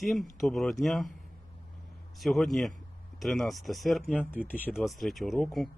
Всім доброго дня. Сьогодні 13 серпня 2023 року.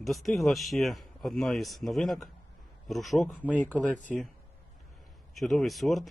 Достигла ще одна із новинок рушок в моїй колекції. Чудовий сорт.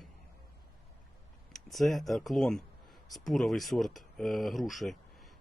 Це е, клон спуровий сорт е, груші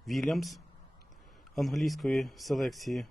Williams англійської селекції.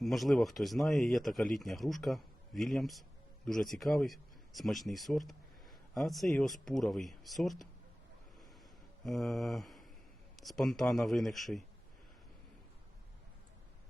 Можливо, хтось знає, є така літня грушка Williams. Дуже цікавий, смачний сорт. А це його спуровий сорт. Е, спонтанно виникший.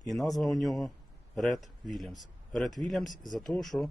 І назва у нього Red Williams. Red Williams за того, що,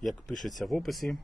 як пишеться в описі,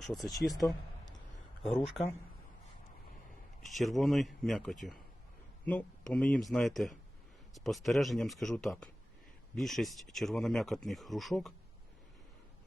що це чисто грушка з червоною м'якотю. Ну, по моїм, знаєте, спостереженням скажу так. Більшість червоном'якотних грушок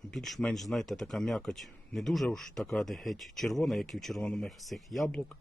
більш-менш, знаєте, така м'якоть не дуже уж така геть червона, як і в червоном'яких яблук,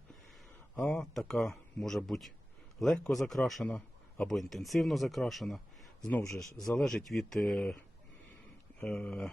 а така може бути легко закрашена або інтенсивно закрашена. Знову ж залежить від е, е,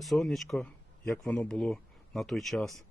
сонечка, як воно було на той час,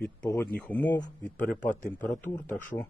від погодних умов, від перепад температур. Так що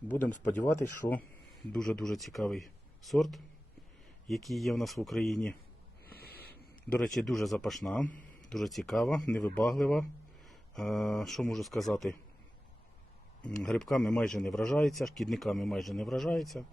будемо сподіватися, що дуже-дуже цікавий сорт, який є в нас в Україні. До речі, дуже запашна, дуже цікава, невибаглива. Е, Що можу сказати? Грибками майже не вражається, шкідниками майже не вражається.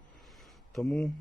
Тому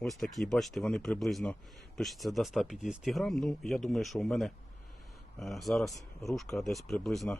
ось такі, бачите, вони приблизно пишеться до 150 грам. Ну, я думаю, що у мене е, зараз ружка десь приблизно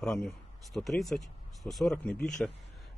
грамів 130-140, не більше.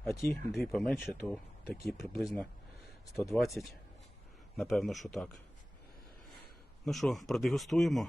А ті дві поменше, то такі приблизно 120. Напевно, що так. Ну що, продегустуємо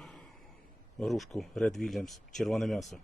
грушку Red Williams, червоне м'ясо.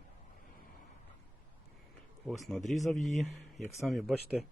Ось надрізав її. Як самі бачите,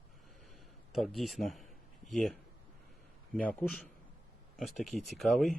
так дійсно є м'якуш. Ось такий цікавий.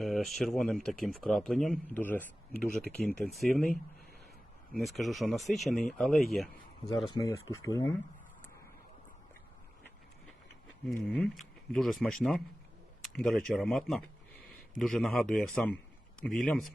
е, З червоним таким вкрапленням. Дуже, дуже такий інтенсивний. Не скажу, що насичений, але є. Зараз ми її скуштуємо. Дуже смачна. До речі, ароматна. Дуже нагадує сам Вільямс.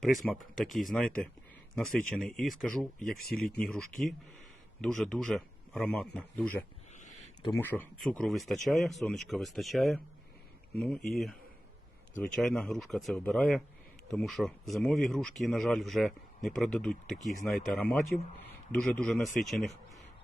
Присмак такий, знаєте, насичений. І скажу, як всі літні грушки, дуже-дуже ароматна. Дуже. Тому що цукру вистачає, сонечка вистачає. Ну і звичайна грушка це вбирає. Тому що зимові грушки, на жаль, вже не продадуть таких, знаєте, ароматів, дуже-дуже насичених,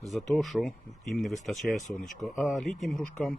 за те, що їм не вистачає сонечко. А літнім грушкам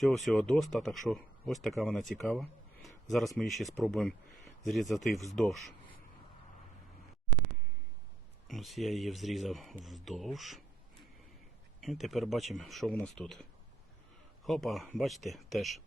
цього всього доста, так що ось така вона цікава. Зараз ми її ще спробуємо зрізати вздовж. Ось я її зрізав вздовж. І тепер бачимо, що у нас тут. Хопа, бачите, теж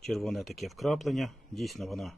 червоне таке вкраплення. Дійсно вона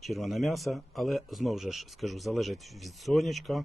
червоне м'ясо, але знову ж скажу, залежить від сонячка,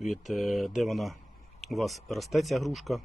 від е, де вона у вас росте ця грушка,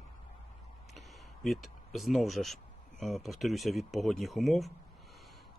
від знову ж повторюся, від погодних умов.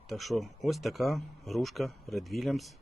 Так що ось така грушка Red Williams.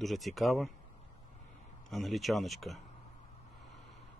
Дуже цікава. Англічаночка.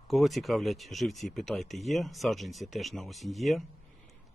Кого цікавлять живці, питайте є. Саджанці теж на осінь є.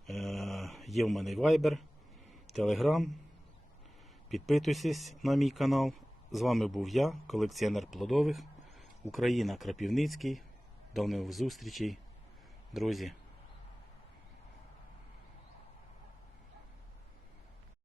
Е, є в мене Viber, Telegram. Підписуйтесь на мій канал. З вами був я, колекціонер плодових, Україна Крапівницький. До нових зустрічей, друзі.